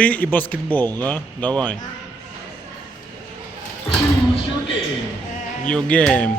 ти і баскетбол, да? Давай. You game.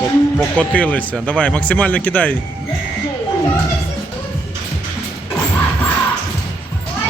По- Покотилися. Давай, максимально кидай.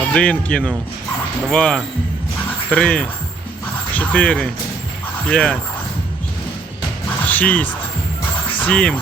Один кинув. Два. Три. Чотири. П'ять. Шість. Сім.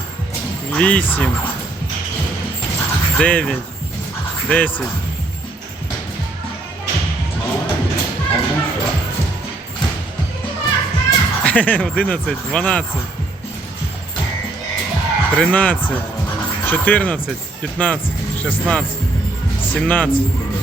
Вісім. Дев'ять. Десять. 11, 12, 13, 14, 15, 16, 17,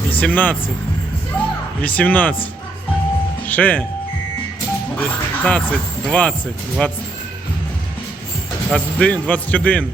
18, 18, ще 19, 20, 20, 21, 21,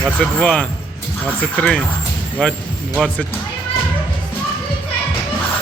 22, 23, 20,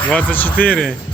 24,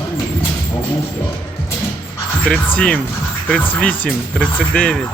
37, 38, 39,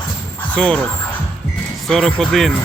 40, 41,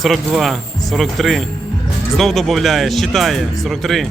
42, 43. Знов додає, считає. 43,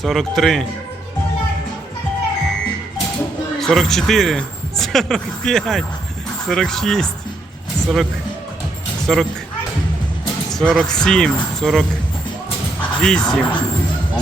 43, 44, 45, 46, 40, 40, 47, 48,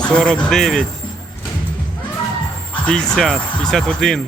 49, 50, 51,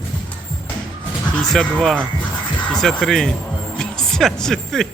52, 53, 54.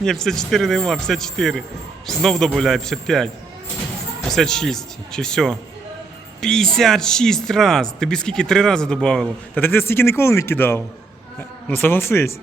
Ні, 54 нема, 54. Знов додаю, 55, 56. Чи все? 56 раз. Тобі скільки три рази додавало? Та ти стільки ніколи не кидав. Ну согласись.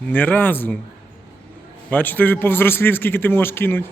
Ні разу. Бачу, ти вже повзрослів, скільки ти можеш кинути.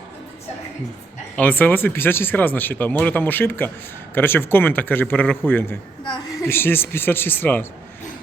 Але согласи, 56 разів насчитав. Може там ошибка. Коротше, в коментах кажи, перерахуєте. Да. 56, 56 разів.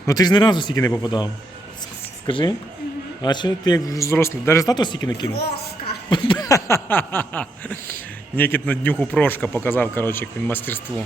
Ну ти ж ні разу стільки не попадав. Скажи. А чи ти як взрослий? Навіть тато стільки не кинув. Плоско. Нікіт на днюху прошка показав, коротше, як він мастерство.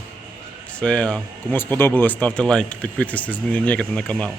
Все. Кому сподобалось, ставте лайки, підписуйтесь на канал.